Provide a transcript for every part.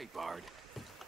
Hey, Bard.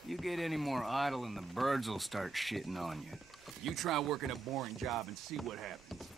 You get any more idle and the birds will start shitting on you. You try working a boring job and see what happens.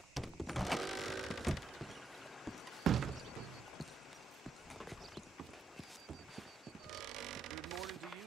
Good morning to you.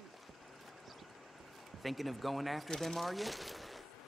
Thinking of going after them, are you?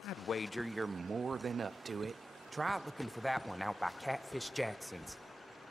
I'd wager you're more than up to it. Try looking for that one out by Catfish Jackson's.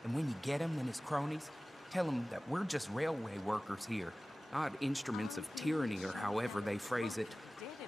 And when you get him and his cronies, tell them that we're just railway workers here, not instruments of tyranny or however they phrase it.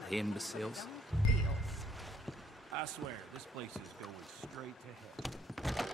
The imbeciles. I swear, this place is going straight to hell.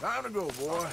Time to go, boy.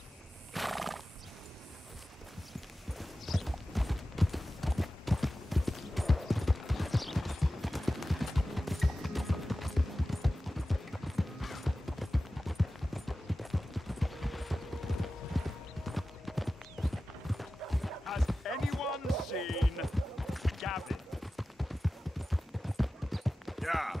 Yeah.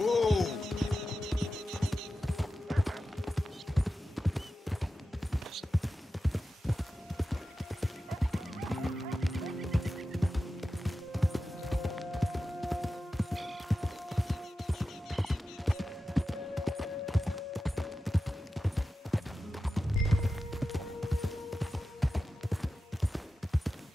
Whoa.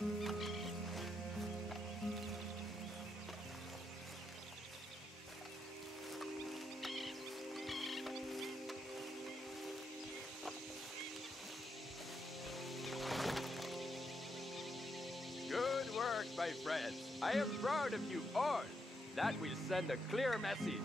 Good my friends. I am proud of you all. That will send a clear message.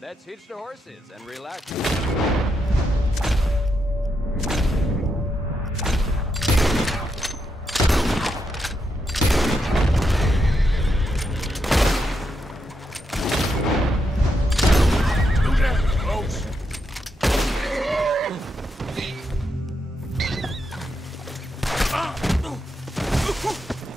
Let's hitch the horses and relax.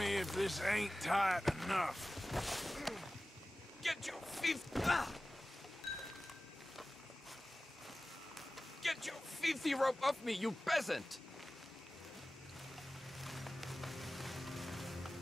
Me if this ain't tight enough. Get your. Ah! Get your 50 rope off me, you peasant!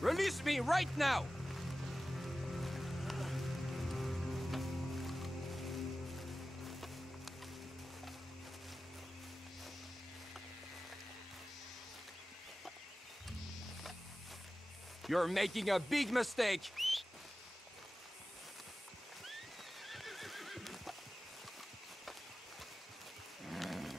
Release me right now! You're making a big mistake.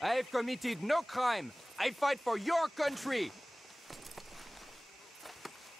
I have committed no crime. I fight for your country.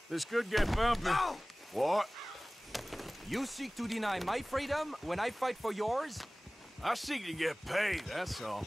This could get bumpy. What? You seek to deny my freedom when I fight for yours? I seek to get paid, that's all.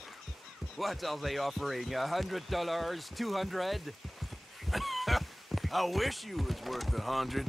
What are they offering? A hundred dollars? Two hundred? I wish you was worth a hundred.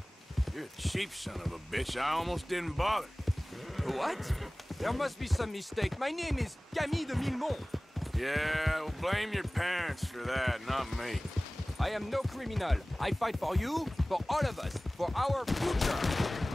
You're a cheap son of a bitch. I almost didn't bother. What? There must be some mistake. My name is Camille de Millemont. Yeah, well, blame your parents for that, not me. I am no criminal. I fight for you, for all of us, for our future.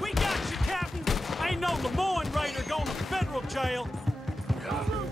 We got you, Captain! Ain't no Lemoyne Raider going to federal jail!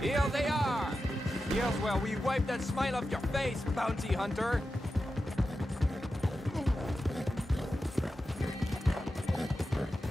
Here they are. Here's where we wipe that smile off your face, bounty hunter.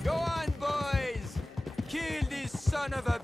Go on, boys. Kill this son of a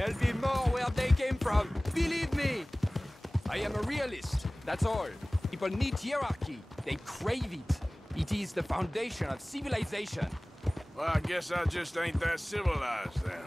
There'll be more where they came from. Believe me. I am a realist. That's all. People need hierarchy. They crave it. It is the foundation of civilization. Well, I guess I just ain't that civilized then.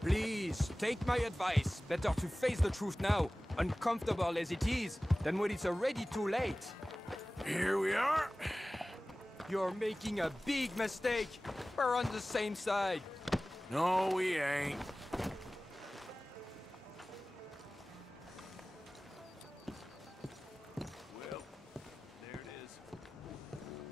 Please, take my advice. Better to face the truth now, uncomfortable as it is, than when it's already too late. Here we are. You're making a big mistake. We're on the same side. No, we ain't.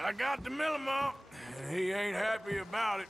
I got the Millemont, and he ain't happy about it.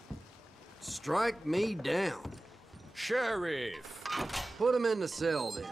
Strike me down. Sheriff! Put him in the cell then.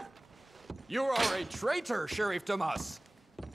You are a traitor, Sheriff Thomas.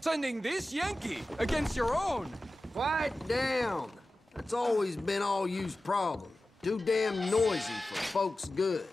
Sending this Yankee against your own. Quiet down. That's always been all you's problem. Too damn noisy for folks good.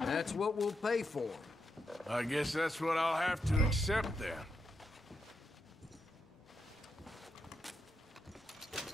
That's what we'll pay for him. I guess that's what I'll have to accept then.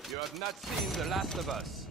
You have not seen the last of us.